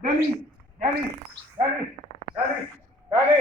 Danny, Danny, Danny, Danny, Danny,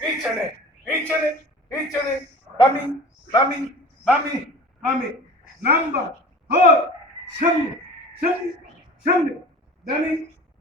পিছনে পিছনে পিছনে বামি বামি বামি বামি নাম্বার ফোর সামনে সামনে সামনে Danny,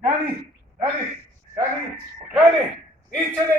Danny, Danny, Danny, Danny, পিছনে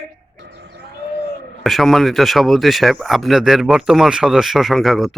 সম্মানিত সভাপতি সাহেব আপনাদের বর্তমান সদস্য সংখ্যা কত?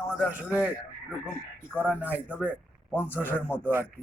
আমাদের আসলে এরকম কি করা নাই তবে পঞ্চাশের মতো আর কি।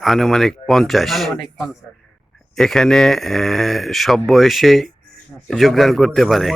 আনুমানিক পঞ্চাশ। এখানে আহ, সব বয়সে যোগদান করতে পারে।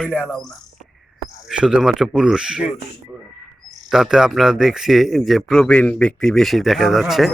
শুধুমাত্র পুরুষ। তাতে আপনারা দেখছি যে প্রবীণ ব্যক্তি বেশি দেখা যাচ্ছে।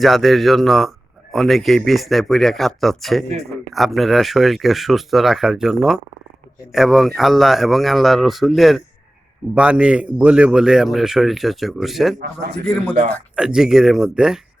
যাদের জন্য অনেকেই বিছনায় পড়ে কাঁপতাচ্ছে আপনারা শরীরকে সুস্থ রাখার জন্য এবং আল্লাহ এবং আল্লাহ রসুলের বাণী বলে বলে আপনারা শরীর চর্চা করছেন। জিগিরের মধ্যে।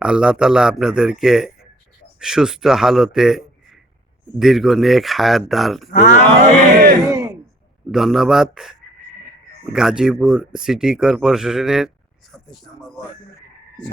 আল্লাহ তালা আপনাদেরকে সুস্থ হালতে দীর্ঘ নেক হায়াত দার ধন্যবাদ। গাজীপুর সিটি কর্পোরেশনের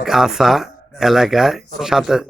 গাছা এলাকায় সাত নম্বর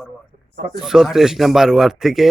ছত্রিশ নম্বর ওয়ার্ড থেকে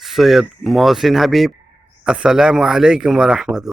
সৈয়দ মহসিন হাবিব। আসসালামু আলাইকুম রহমতুল্লাহ।